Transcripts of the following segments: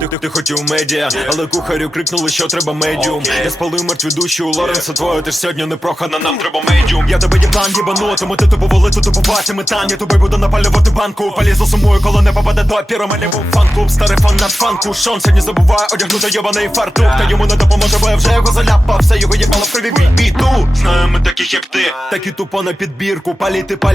Ти, ти, ти хотів медіа, але кухарю крикнули, що треба медіум. Я спалив мертві душі у Лоренса твою, ти ж сьогодні не прохана, нам треба медіум. Я тебе є план їбану, тому ти тупо валити, тупо бачити метан. Я тобі буду напалювати банку. Полізу сумую, коли не попаде до. Мені був фан-клуб, старий фан над фанку. Шон сьогодні забуває одягнути йобаний фартук. Та йому не допоможе, бо я вже його заляпав. Все його їбало в криві від біту. Знаю, ми таких як ти, такі тупо на підбірку. Паліти паль,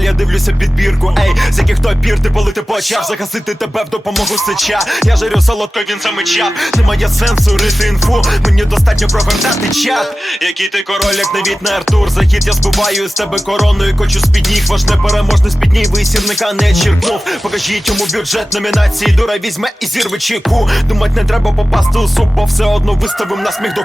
я дивлюся підбірку. Ей, з яких то пір ти полити почав Загасити тебе в допомогу сича. Я жарю солодко, він замичав. Немає сенсу рити інфу. Мені достатньо прогортати чат. Який ти король, як навіть Артур. Захід я збиваю з тебе короною, кочу з-під ніг. Ваш непереможний з-під ніг висірника не черкнув. Покажіть йому бюджет номінації. Дура візьме і зірве чеку. Думать, не треба попасти у суп, бо все одно виставим на сміх до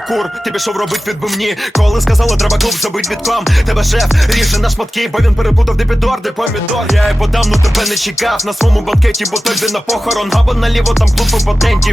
кур. Ти пішов робить відбивні. Коли сказали, треба клуб забить бітком. Тебе шеф ріже на шматки, бо він перепутав дебідор, де помідор. Я і подам, ну тебе не чекав на своєму банкеті, бо тобі на похорон. Або наліво там клуб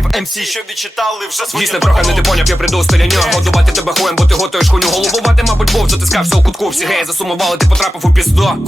імпотентів. МС, що відчитали вже свої Дійсно, трохи не ти поняв, я прийду з нього Годувати тебе хуєм, бо ти готуєш хуйню Головувати, був, затискався у кутку Всі геї засумували, ти потрапив у пізду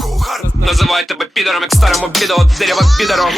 Називають тебе підером, як старому відео Дерева підером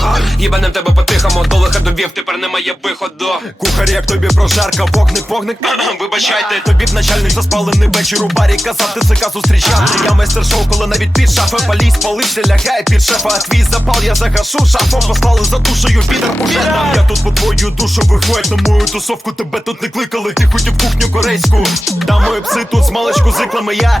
Їбанем тебе по-тихому, до лиха довів, тепер немає виходу Кухар, як тобі прожарка, вогник, вогник. Вибачайте, тобі б начальник за спалений вечір у барі казав, ти ЦК зустрічати. Я майстер шоу, коли навіть під шафи палій спалився, лягає під шефа. Твій запал я загашу, шафом послали за душею, підер уже там. Я тут по твою душу виходь на мою тусовку, тебе тут не кликали, ти хотів кухню корейську. Там мої пси тут з маличку з іклами я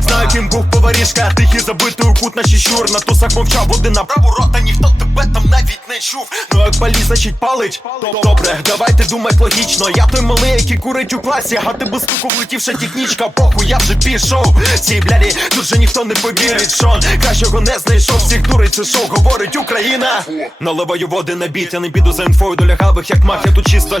знаю, ким був поварішка, тихий забитий у кут наші щур. На тусах мовчав один на праву рота, ніхто тебе там навіть не чув. Ну як палі, значить палить. Добре, давайте думать логічно. Я той малий, який курить у класі, а ти без стуку влетівша технічка, похуй, я вже пішов. Ці блярі, тут же ніхто не повірить, Шон. Кращого не знайшов, всіх дурить, це шоу говорить Україна. Наливаю води на біт, я не піду за інфою до лягавих, як мафія тут чисто,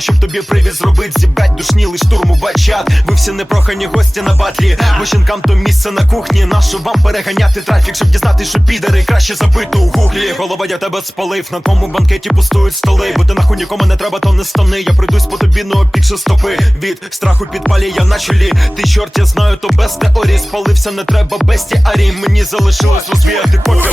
щоб тобі привід зробить. Зібрать душнілий штурму чат. Ви всі непрохані гості на батлі. Жінкам то місце на кухні. Нащо вам переганяти трафік, щоб дізнати, що підери краще забито у гуглі. Голова я тебе спалив, на твоєму банкеті пустують столи. Бо ти нахуй нікому не треба, то не стани. Я пройдусь по тобі, ну опікши стопи. Від страху підпалі я на чолі. Ти чорт, я знаю, то без теорії спалився, не треба без тіарі. Мені залишилось розвіяти попіл.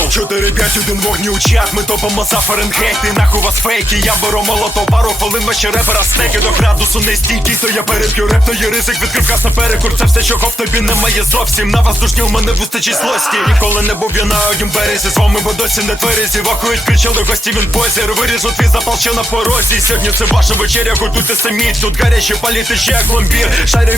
4-5-1 вогні у чат, ми топимо за Фаренгейт. Ти нахуй вас фейки, я беру молото, пару хвилин ваші репера стеки до градусу не стійкий, то я переп'ю реп, то є ризик відкрив газ на перекур. Це все, чого в тобі немає зовсім. На вас душні, у мене вистачить злості. Ніколи не був я на однім березі. З вами бо досі не тверезі. Вахують, кричали гості, він позір. Виріжу твій запал ще на порозі. Сьогодні це ваша вечеря, готуйте самі. Тут гарячі паліти ще як ламбір. Шарю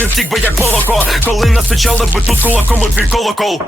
він стік би як молоко. Коли настучали би тут кулаком у твій колокол.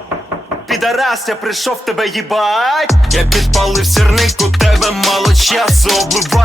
Підарас, я прийшов тебе їбать Я підпалив сірник, у тебе мало часу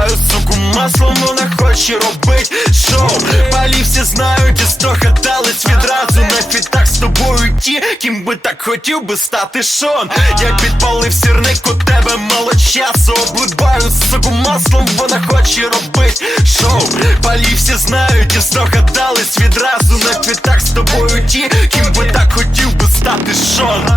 Обливаю суку маслом, вона хоче робить шоу. Палі всі знають і здогадались відразу На фітах з тобою ті, ким би так хотів би стати Шон. Я підпалив сірник, у тебе мало часу. Обливаю суку маслом, вона хоче робить шоу. Палі всі знають і здогадались відразу На фітах з тобою ті, ким би так хотів би стати Шон.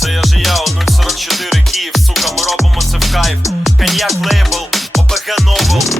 Це я же я, 044 Київ, сука, ми робимо це в кайф. Коньяк лейбл,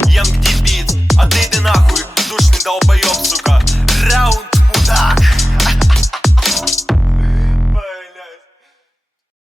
Янг Ді Біт, а ти йди нахуй, душний долбойоб, сука. Раунд.